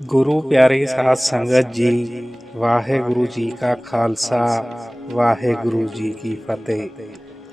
ਗੁਰੂ ਪਿਆਰੇ ਸਾਧ ਸੰਗਤ ਜੀ, ਵਾਹਿਗੁਰੂ ਜੀ ਕਾ ਖਾਲਸਾ, ਵਾਹਿਗੁਰੂ ਜੀ ਕੀ ਫਤਿਹ।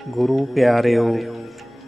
ਗੁਰੂ ਪਿਆਰਿਓ,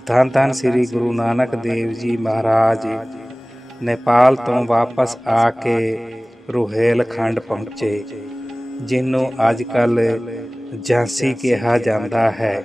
ਧੰਨ ਧੰਨ ਸ੍ਰੀ ਗੁਰੂ ਨਾਨਕ ਦੇਵ ਜੀ ਮਹਾਰਾਜ, ਨੇਪਾਲ ਤੋਂ ਵਾਪਸ ਆ ਕੇ ਰੋਹੇਲਖੰਡ ਪਹੁੰਚੇ ਜਿਹਨੂੰ ਅੱਜ ਕੱਲ ਝਾਂਸੀ ਕਿਹਾ ਜਾਂਦਾ ਹੈ।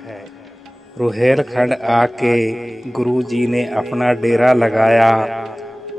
ਰੋਹੇਲਖੰਡ ਆ ਕੇ ਗੁਰੂ ਜੀ ਨੇ ਆਪਣਾ ਡੇਰਾ ਲਗਾਇਆ।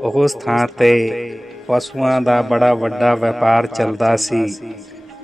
ਉਸ ਥਾਂ ਤੇ ਪਸ਼ੂਆਂ ਦਾ ਬੜਾ ਵੱਡਾ ਵਪਾਰ ਚੱਲਦਾ ਸੀ।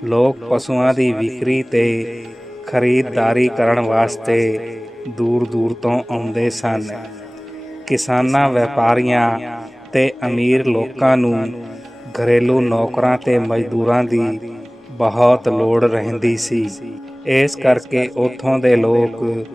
ਲੋਕ ਪਸ਼ੂਆਂ ਦੀ ਵਿਕਰੀ ਤੇ ਖਰੀਦਦਾਰੀ ਕਰਨ ਵਾਸਤੇ ਦੂਰ ਦੂਰ ਤੋਂ ਆਉਂਦੇ ਸਨ। ਕਿਸਾਨਾਂ, ਵਪਾਰੀਆਂ ਤੇ ਅਮੀਰ ਲੋਕਾਂ ਨੂੰ ਘਰੇਲੂ ਨੌਕਰਾਂ ਤੇ ਮਜ਼ਦੂਰਾਂ ਦੀ ਬਹੁਤ ਲੋੜ ਰਹਿੰਦੀ ਸੀ। ਇਸ ਕਰਕੇ ਉੱਥੋਂ ਦੇ ਲੋਕ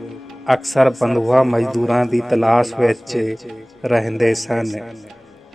ਅਕਸਰ ਬੰਧੂਆ ਮਜ਼ਦੂਰਾਂ ਦੀ ਤਲਾਸ਼ ਵਿੱਚ ਰਹਿੰਦੇ ਸਨ।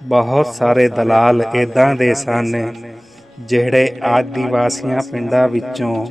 ਬਹੁਤ ਸਾਰੇ ਦਲਾਲ ਇਦਾਂ ਦੇ ਸਨ ਜਿਹੜੇ ਆਦੀਵਾਸੀਆਂ ਪਿੰਡਾਂ ਵਿੱਚੋਂ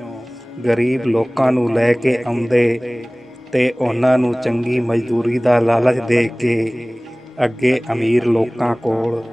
ਗਰੀਬ ਲੋਕਾਂ ਨੂੰ ਲੈ ਕੇ ਆਉਂਦੇ ਤੇ ਉਹਨਾਂ ਨੂੰ ਚੰਗੀ ਮਜ਼ਦੂਰੀ ਦਾ ਲਾਲਚ ਦੇ ਕੇ ਅੱਗੇ ਅਮੀਰ ਲੋਕਾਂ ਕੋਲ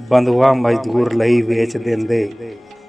ਬੰਧੂਆ ਮਜ਼ਦੂਰ ਲਈ ਵੇਚ ਦਿੰਦੇ।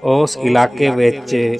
ਉਸ ਇਲਾਕੇ ਵਿੱਚ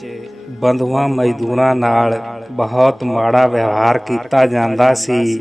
ਬੰਧੂਆ ਮਜ਼ਦੂਰਾਂ ਨਾਲ ਬਹੁਤ ਮਾੜਾ ਵਿਵਹਾਰ ਕੀਤਾ ਜਾਂਦਾ ਸੀ।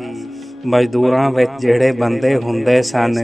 ਮਜ਼ਦੂਰਾਂ ਵਿੱਚ ਜਿਹੜੇ ਬੰਦੇ ਹੁੰਦੇ ਸਨ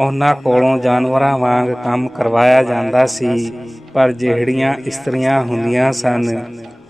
ਉਹਨਾਂ ਕੋਲੋਂ ਜਾਨਵਰਾਂ ਵਾਂਗ ਕੰਮ ਕਰਵਾਇਆ ਜਾਂਦਾ ਸੀ, ਪਰ ਜਿਹੜੀਆਂ ਇਸਤਰੀਆਂ ਹੁੰਦੀਆਂ ਸਨ,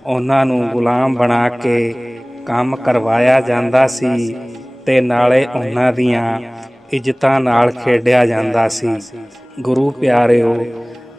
ਉਹਨਾਂ ਨੂੰ ਗੁਲਾਮ ਬਣਾ ਕੇ ਕੰਮ ਕਰਵਾਇਆ ਜਾਂਦਾ ਸੀ ਤੇ ਨਾਲੇ ਉਹਨਾਂ ਦੀਆਂ ਇੱਜ਼ਤਾਂ ਨਾਲ ਖੇਡਿਆ ਜਾਂਦਾ ਸੀ। ਗੁਰੂ ਪਿਆਰਿਓ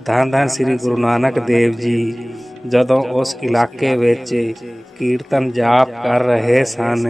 ਧੰਨ ਧੰਨ ਸ੍ਰੀ ਗੁਰੂ ਨਾਨਕ ਦੇਵ ਜੀ, ਜਦੋਂ ਉਸ ਇਲਾਕੇ ਵਿੱਚ ਕੀਰਤਨ ਜਾਪ ਕਰ ਰਹੇ ਸਨ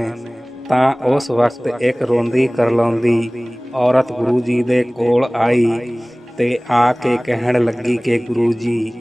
ਤਾਂ ਉਸ ਵਕਤ ਇੱਕ ਰੋਂਦੀ ਕਰਲਾਉਂਦੀ ਔਰਤ ਗੁਰੂ ਜੀ ਦੇ ਕੋਲ ਆਈ ਤੇ ਆ ਕੇ ਕਹਿਣ ਲੱਗੀ ਕਿ ਗੁਰੂ ਜੀ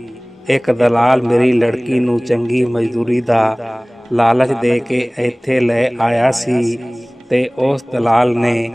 ਇੱਕ ਦਲਾਲ ਮੇਰੀ ਲੜਕੀ ਨੂੰ ਚੰਗੀ ਮਜ਼ਦੂਰੀ ਦਾ ਲਾਲਚ ਦੇ ਕੇ ਇੱਥੇ ਲੈ ਆਇਆ ਸੀ ਤੇ ਉਸ ਦਲਾਲ ਨੇ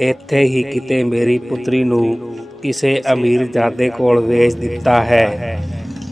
ਇੱਥੇ ਹੀ ਕਿਤੇ ਮੇਰੀ ਪੁੱਤਰੀ ਨੂੰ ਕਿਸੇ ਅਮੀਰ ਜਾਦੇ ਕੋਲ ਵੇਚ ਦਿੱਤਾ ਹੈ।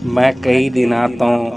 ਮੈਂ ਕਈ ਦਿਨਾਂ ਤੋਂ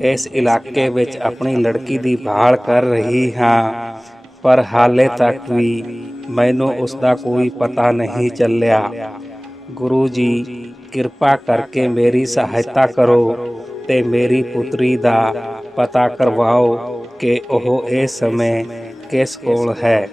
ਇਸ ਇਲਾਕੇ ਵਿੱਚ ਆਪਣੀ ਲੜਕੀ ਦੀ ਭਾਲ ਕਰ ਰਹੀ ਹਾਂ। ਪਰ ਹਾਲੇ ਤੱਕ ਵੀ ਮੈਨੂੰ ਉਸ ਦਾ ਕੋਈ ਪਤਾ ਨਹੀਂ ਚੱਲਿਆ। ਗੁਰੂ ਜੀ, ਕਿਰਪਾ ਕਰਕੇ ਮੇਰੀ ਸਹਾਇਤਾ ਕਰੋ ਤੇ ਮੇਰੀ ਪੁੱਤਰੀ ਦਾ ਪਤਾ ਕਰਵਾਓ ਕਿ ਉਹ ਇਸ ਸਮੇਂ ਕਿਸ ਕੋਲ ਹੈ।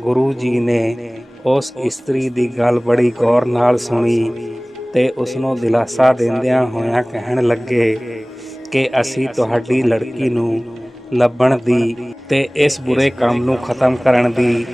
ਗੁਰੂ ਜੀ ਨੇ ਉਸ ਇਸਤਰੀ ਦੀ ਗੱਲ ਬੜੀ ਗੌਰ ਨਾਲ ਸੁਣੀ ਤੇ ਉਸ ਨੂੰ ਦਿਲਾਸਾ ਦਿੰਦਿਆਂ ਹੋਇਆਂ ਕਹਿਣ ਲੱਗੇ ਕਿ ਅਸੀਂ ਤੁਹਾਡੀ ਲੜਕੀ ਨੂੰ ਲੱਭਣ ਦੀ ਤੇ ਇਸ ਬੁਰੇ ਕੰਮ ਨੂੰ ਖਤਮ ਕਰਨ ਦੀ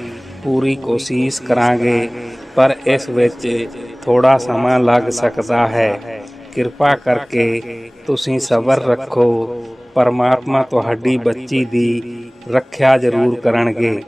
ਪੂਰੀ ਕੋਸ਼ਿਸ਼ ਕਰਾਂਗੇ, ਪਰ ਇਸ ਵਿੱਚ ਥੋੜਾ ਸਮਾਂ ਲੱਗ ਸਕਦਾ ਹੈ। ਕਿਰਪਾ ਕਰਕੇ ਤੁਸੀਂ ਸਬਰ ਰੱਖੋ। ਪਰਮਾਤਮਾ ਤੁਹਾਡੀ ਬੱਚੀ ਦੀ ਰੱਖਿਆ ਜ਼ਰੂਰ ਕਰਨਗੇ।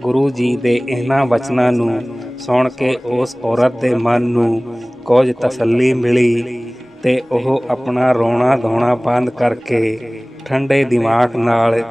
ਗੁਰੂ ਜੀ ਦੇ ਇਹਨਾਂ ਵਚਨਾਂ ਨੂੰ ਸੁਣ ਕੇ ਉਸ ਔਰਤ ਦੇ ਮਨ ਨੂੰ ਕੁਝ ਤਸੱਲੀ ਮਿਲੀ। ਤੇ ਉਹ ਆਪਣਾ ਰੋਣਾ ਧੋਣਾ ਬੰਦ ਕਰਕੇ ਠੰਡੇ ਦਿਮਾਗ ਨਾਲ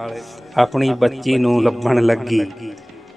ਆਪਣੀ ਬੱਚੀ ਨੂੰ ਲੱਭਣ ਲੱਗੀ।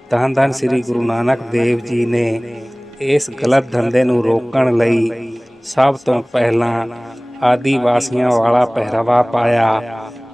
ਧੰਨ ਧੰਨ ਸ੍ਰੀ ਗੁਰੂ ਨਾਨਕ ਦੇਵ ਜੀ ਨੇ ਇਸ ਗਲਤ ਧੰਦੇ ਨੂੰ ਰੋਕਣ ਲਈ ਸਭ ਤੋਂ ਪਹਿਲਾਂ ਆਦੀਵਾਸੀਆਂ ਵਾਲਾ ਪਹਿਰਾਵਾ ਪਾਇਆ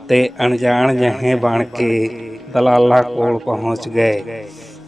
ਤੇ ਅਣਜਾਣ ਜਹੇ ਬਣ ਕੇ ਦਲਾਲਾਂ ਕੋਲ ਪਹੁੰਚ ਗਏ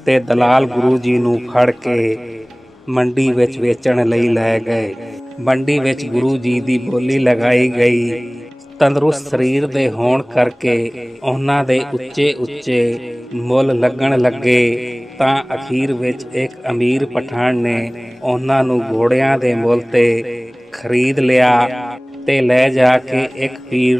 ਤੇ ਦਲਾਲ ਗੁਰੂ ਜੀ ਨੂੰ ਫੜ ਕੇ ਮੰਡੀ ਵਿੱਚ ਵੇਚਣ ਲਈ ਲੈ ਗਏ। ਮੰਡੀ ਵਿੱਚ ਗੁਰੂ ਜੀ ਦੀ ਬੋਲੀ ਲਗਾਈ ਗਈ। ਤੰਦਰੁਸਤ ਸਰੀਰ ਦੇ ਹੋਣ ਕਰਕੇ ਉਹਨਾਂ ਦੇ ਉੱਚੇ ਉੱਚੇ ਮੁੱਲ ਲੱਗਣ ਲੱਗੇ। ਤਾਂ ਅਖੀਰ ਵਿੱਚ ਇੱਕ ਅਮੀਰ ਪਠਾਨ ਨੇ ਉਹਨਾਂ ਨੂੰ ਘੋੜਿਆਂ ਦੇ ਮੁੱਲ ਤੇ ਖਰੀਦ ਲਿਆ ਤੇ ਲੈ ਜਾ ਕੇ ਇੱਕ ਪੀਰ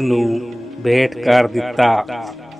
ਨੂੰ ਭੇਟ ਕਰ ਦਿੱਤਾ।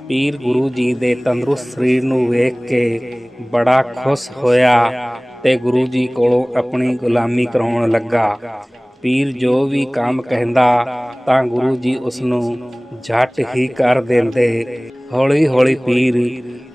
ਪੀਰ ਗੁਰੂ ਜੀ ਦੇ ਤੰਦਰੁਸਤ ਸਰੀਰ ਨੂੰ ਵੇਖ ਕੇ ਬੜਾ ਖੁਸ਼ ਹੋਇਆ ਤੇ ਗੁਰੂ ਜੀ ਕੋਲੋਂ ਆਪਣੀ ਗੁਲਾਮੀ ਕਰਾਉਣ ਲੱਗਾ। ਪੀਰ ਜੋ ਵੀ ਕੰਮ ਕਹਿੰਦਾ, ਤਾਂ ਗੁਰੂ ਜੀ ਉਸ ਨੂੰ ਝਟ ਹੀ ਕਰ ਦਿੰਦੇ। ਹੌਲੀ ਹੌਲੀ ਪੀਰ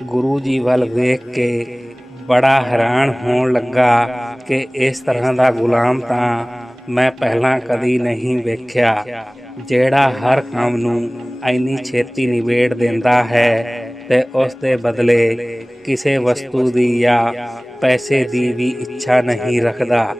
ਗੁਰੂ ਜੀ ਵੱਲ ਵੇਖ ਕੇ ਬੜਾ ਹੈਰਾਨ ਹੋਣ ਲੱਗਾ ਕਿ ਇਸ ਤਰ੍ਹਾਂ ਦਾ ਗੁਲਾਮ ਤਾਂ ਮੈਂ ਪਹਿਲਾਂ ਕਦੀ ਨਹੀਂ ਵੇਖਿਆ, ਜਿਹੜਾ ਹਰ ਕੰਮ ਨੂੰ ਐਨੀ ਛੇਤੀ ਨਿਬੇੜ ਦਿੰਦਾ ਹੈ ਤੇ ਉਸ ਦੇ ਬਦਲੇ ਕਿਸੇ ਵਸਤੂ ਦੀ ਜਾਂ ਪੈਸੇ ਦੀ ਵੀ ਇੱਛਾ ਨਹੀਂ ਰੱਖਦਾ।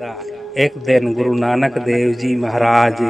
ਇੱਕ ਦਿਨ ਗੁਰੂ ਨਾਨਕ ਦੇਵ ਜੀ ਮਹਾਰਾਜ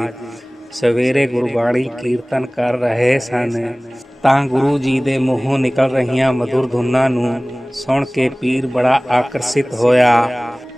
ਸਵੇਰੇ ਗੁਰਬਾਣੀ ਕੀਰਤਨ ਕਰ ਰਹੇ ਸਨ। ਤਾਂ ਗੁਰੂ ਜੀ ਦੇ ਮੂੰਹੋਂ ਨਿਕਲ ਰਹੀਆਂ ਮధుਰ ਧੁਨਾਂ ਨੂੰ ਸੁਣ ਕੇ ਪੀਰ ਬੜਾ ਆਕਰਸ਼ਿਤ ਹੋਇਆ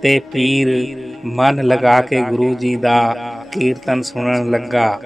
ਤੇ ਪੀਰ ਮਨ ਲਗਾ ਕੇ ਗੁਰੂ ਜੀ ਦਾ ਕੀਰਤਨ ਸੁਣਨ ਲੱਗਾ।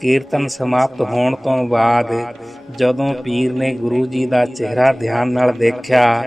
ਕੀਰਤਨ ਸਮਾਪਤ ਹੋਣ ਤੋਂ ਬਾਅਦ ਜਦੋਂ ਪੀਰ ਨੇ ਗੁਰੂ ਜੀ ਦਾ ਚਿਹਰਾ ਧਿਆਨ ਨਾਲ ਦੇਖਿਆ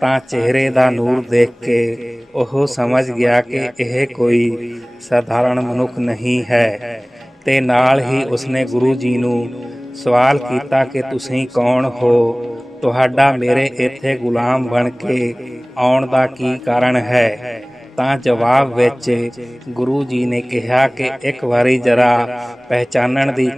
ਤਾਂ ਚਿਹਰੇ ਦਾ ਨੂਰ ਦੇਖ ਕੇ ਉਹ ਸਮਝ ਗਿਆ ਕਿ ਇਹ ਕੋਈ ਸਾਧਾਰਣ ਮਨੁੱਖ ਨਹੀਂ ਹੈ। ਤੇ ਨਾਲ ਹੀ ਉਸਨੇ ਗੁਰੂ ਜੀ ਨੂੰ ਸਵਾਲ ਕੀਤਾ ਕਿ ਤੁਸੀਂ ਕੌਣ ਹੋ? ਤੁਹਾਡਾ ਮੇਰੇ ਇੱਥੇ ਗੁਲਾਮ ਬਣ ਕੇ ਆਉਣ ਦਾ ਕੀ ਕਾਰਨ ਹੈ? ਤਾਂ ਜਵਾਬ ਵਿੱਚ ਗੁਰੂ ਜੀ ਨੇ ਕਿਹਾ ਕਿ ਇੱਕ ਵਾਰੀ ਜਰਾ ਪਹਿਚਾਨਣ ਦੀ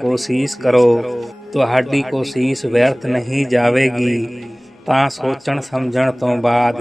ਕੋਸ਼ਿਸ਼ ਕਰੋ। ਤੁਹਾਡੀ ਕੋਸ਼ਿਸ਼ ਵਿਅਰਥ ਨਹੀਂ ਜਾਵੇਗੀ। ਤਾਂ ਸੋਚਣ ਸਮਝਣ ਤੋਂ ਬਾਅਦ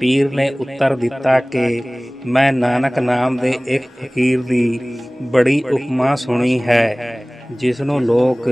ਪੀਰ ਨੇ ਉੱਤਰ ਦਿੱਤਾ ਕਿ ਮੈਂ ਨਾਨਕ ਨਾਮ ਦੇ ਇੱਕ ਫਕੀਰ ਦੀ ਬੜੀ ਉਪਮਾ ਸੁਣੀ ਹੈ ਜਿਸ ਨੂੰ ਲੋਕ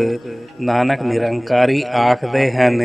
ਨਾਨਕ ਨਿਰੰਕਾਰੀ ਆਖਦੇ ਹਨ।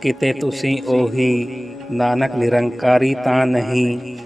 ਕਿਤੇ ਤੁਸੀਂ ਉਹੀ ਨਾਨਕ ਨਿਰੰਕਾਰੀ ਤਾਂ ਨਹੀਂ?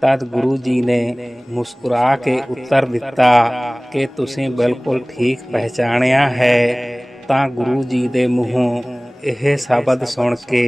ਤਦ ਗੁਰੂ ਜੀ ਨੇ ਮੁਸਕਰਾ ਕੇ ਉੱਤਰ ਦਿੱਤਾ ਕਿ ਤੁਸੀਂ ਬਿਲਕੁਲ ਠੀਕ ਪਹਿਚਾਣਿਆ ਹੈ, ਤਾਂ ਗੁਰੂ ਜੀ ਦੇ ਮੂੰਹੋਂ ਇਹ ਸ਼ਬਦ ਸੁਣ ਕੇ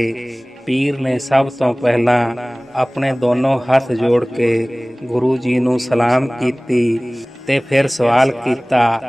ਪੀਰ ਨੇ ਸਭ ਤੋਂ ਪਹਿਲਾਂ ਆਪਣੇ ਦੋਨੋਂ ਹੱਥ ਜੋੜ ਕੇ ਗੁਰੂ ਜੀ ਨੂੰ ਸਲਾਮ ਕੀਤੀ ਤੇ ਫਿਰ ਸਵਾਲ ਕੀਤਾ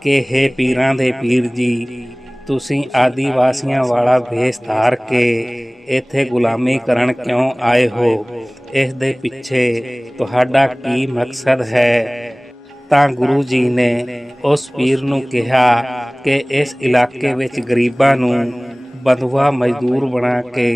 ਕਿ हे ਪੀਰਾਂ ਦੇ ਪੀਰ ਜੀ, ਤੁਸੀਂ ਆਦੀਵਾਸੀਆਂ ਵਾਲਾ ਭੇਸ ਧਾਰ ਕੇ ਇੱਥੇ ਗੁਲਾਮੀ ਕਰਨ ਕਿਉਂ ਆਏ ਹੋ? ਇਸ ਦੇ ਪਿੱਛੇ ਤੁਹਾਡਾ ਕੀ ਮਕਸਦ ਹੈ? ਤਾਂ ਗੁਰੂ ਜੀ ਨੇ ਉਸ ਪੀਰ ਨੂੰ ਕਿਹਾ ਕਿ ਇਸ ਇਲਾਕੇ ਵਿੱਚ ਗਰੀਬਾਂ ਨੂੰ ਬੰਦੂਆ ਮਜ਼ਦੂਰ ਬਣਾ ਕੇ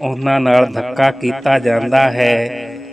ਉਹਨਾਂ ਨਾਲ ਧੱਕਾ ਕੀਤਾ ਜਾਂਦਾ ਹੈ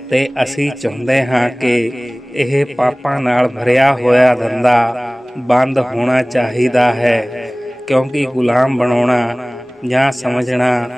ਤੇ ਅਸੀਂ ਚਾਹੁੰਦੇ ਹਾਂ ਕਿ ਇਹ ਪਾਪਾਂ ਨਾਲ ਭਰਿਆ ਹੋਇਆ ਧੰਦਾ ਬੰਦ ਹੋਣਾ ਚਾਹੀਦਾ ਹੈ, ਕਿਉਂਕਿ ਗੁਲਾਮ ਬਣਾਉਣਾ ਜਾਂ ਸਮਝਣਾ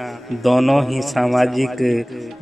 ਦੋਨੋਂ ਹੀ ਸਮਾਜਿਕ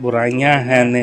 ਬੁਰਾਈਆਂ ਹਨ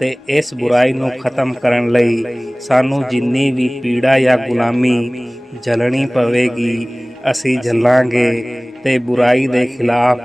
ਤੇ ਇਸ ਬੁਰਾਈ ਨੂੰ ਖਤਮ ਕਰਨ ਲਈ ਸਾਨੂੰ ਜਿੰਨੀ ਵੀ ਪੀੜਾ ਜਾਂ ਗੁਲਾਮੀ ਜਲਣੀ ਪਵੇਗੀ ਅਸੀਂ ਜਲਾਂਗੇ ਤੇ ਬੁਰਾਈ ਦੇ ਖਿਲਾਫ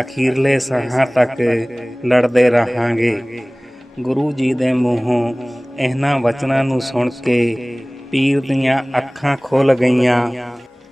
ਅਖੀਰਲੇ ਸਾਹਾਂ ਤੱਕ ਲੜਦੇ ਰਹਾਂਗੇ। ਗੁਰੂ ਜੀ ਦੇ ਮੂੰਹੋਂ ਇਹਨਾਂ ਵਚਨਾਂ ਨੂੰ ਸੁਣ ਕੇ ਪੀਰ ਦੀਆਂ ਅੱਖਾਂ ਖੁੱਲ ਗਈਆਂ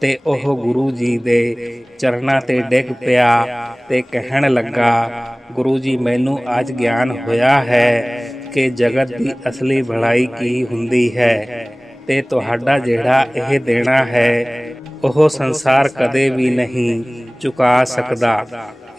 ਤੇ ਉਹ ਗੁਰੂ ਜੀ ਦੇ ਚਰਨਾਂ ਤੇ ਡਿੱਗ ਪਿਆ ਤੇ ਕਹਿਣ ਲੱਗਾ, ਗੁਰੂ ਜੀ, ਮੈਨੂੰ ਅੱਜ ਗਿਆਨ ਹੋਇਆ ਹੈ ਕਿ ਜਗਤ ਦੀ ਅਸਲੀ ਭਲਾਈ ਕੀ ਹੁੰਦੀ ਹੈ ਤੇ ਤੁਹਾਡਾ ਜਿਹੜਾ ਇਹ ਦੇਣਾ ਹੈ ਉਹ ਸੰਸਾਰ ਕਦੇ ਵੀ ਨਹੀਂ ਚੁਕਾ ਸਕਦਾ।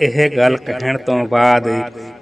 ਇਹ ਗੱਲ ਕਹਿਣ ਤੋਂ ਬਾਅਦ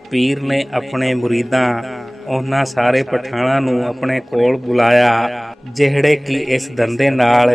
ਪੀਰ ਨੇ ਆਪਣੇ ਮੁਰੀਦਾਂ ਉਹਨਾਂ ਸਾਰੇ ਪਠਾਣਾ ਨੂੰ ਆਪਣੇ ਕੋਲ ਬੁਲਾਇਆ, ਜਿਹੜੇ ਕਿ ਇਸ ਧੰਦੇ ਨਾਲ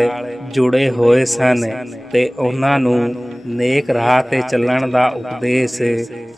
ਜੁੜੇ ਹੋਏ ਸਨ ਤੇ ਉਹਨਾਂ ਨੂੰ ਨੇਕ ਰਾਹ ਤੇ ਚੱਲਣ ਦਾ ਉਪਦੇਸ਼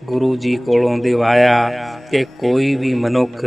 ਗੁਰੂ ਜੀ ਕੋਲੋਂ ਦਿਵਾਇਆ ਕਿ ਕੋਈ ਵੀ ਮਨੁੱਖ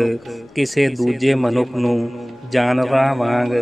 ਕਿਸੇ ਦੂਜੇ ਮਨੁੱਖ ਨੂੰ ਜਾਨਵਰਾਂ ਵਾਂਗ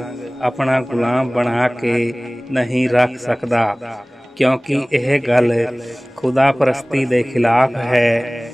ਆਪਣਾ ਗੁਲਾਮ ਬਣਾ ਕੇ ਨਹੀਂ ਰੱਖ ਸਕਦਾ, ਕਿਉਂਕਿ ਇਹ ਗੱਲ ਖੁਦਾ ਪ੍ਰਸਤੀ ਦੇ ਖਿਲਾਫ ਹੈ।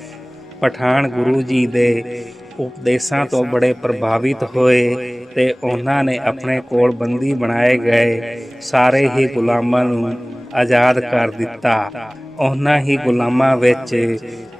ਪਠਾਨ ਗੁਰੂ ਜੀ ਦੇ ਉਪਦੇਸ਼ਾਂ ਤੋਂ ਬੜੇ ਪ੍ਰਭਾਵਿਤ ਹੋਏ ਤੇ ਉਹਨਾਂ ਨੇ ਆਪਣੇ ਕੋਲ ਬੰਦੀ ਬਣਾਏ ਗਏ। ਸਾਰੇ ਹੀ ਗੁਲਾਮਾਂ ਨੂੰ ਆਜ਼ਾਦ ਕਰ ਦਿੱਤਾ। ਉਹਨਾਂ ਹੀ ਗੁਲਾਮਾਂ ਵਿੱਚ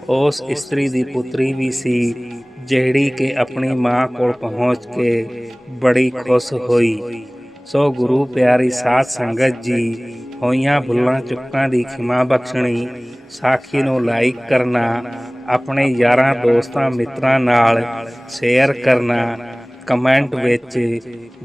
ਉਸ ਇਸਤਰੀ ਦੀ ਪੁੱਤਰੀ ਵੀ ਸੀ ਜਿਹੜੀ ਕਿ ਆਪਣੀ ਮਾਂ ਕੋਲ ਪਹੁੰਚ ਕੇ ਬੜੀ ਖੁਸ਼ ਹੋਈ। ਸੋ ਗੁਰੂ ਪਿਆਰੀ ਸਾਧ ਸੰਗਤ ਜੀ ਹੋਈਆਂ ਭੁੱਲਾਂ ਚੁੱਕਾਂ ਦੀ ਖਿਮਾ ਬਖਸ਼ਣੀ। ਸਾਖੀ ਨੂੰ ਲਾਈਕ ਕਰਨਾ, ਆਪਣੇ ਯਾਰਾਂ, ਦੋਸਤਾਂ, ਮਿੱਤਰਾਂ ਨਾਲ ਸ਼ੇਅਰ ਕਰਨਾ ਕਮੈਂਟ ਵਿੱਚ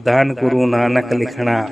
ਧੰਨ ਗੁਰੂ ਨਾਨਕ ਲਿਖਣਾ।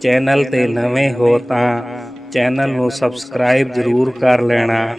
ਚੈਨਲ ਤੇ ਨਵੇਂ ਹੋ ਤਾਂ ਚੈਨਲ ਨੂੰ ਸਬਸਕ੍ਰਾਈਬ ਜ਼ਰੂਰ ਕਰ ਲੈਣਾ।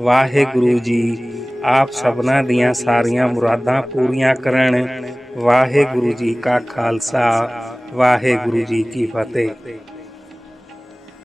ਵਾਹਿਗੁਰੂ ਜੀ, ਆਪ ਸਭਨਾਂ ਦੀਆਂ ਸਾਰੀਆਂ ਮੁਰਾਦਾਂ ਪੂਰੀਆਂ ਕਰਨ। ਵਾਹਿਗੁਰੂ ਜੀ ਕਾ ਖਾਲਸਾ, ਵਾਹਿਗੁਰੂ ਜੀ ਕੀ ਫਤਿਹ।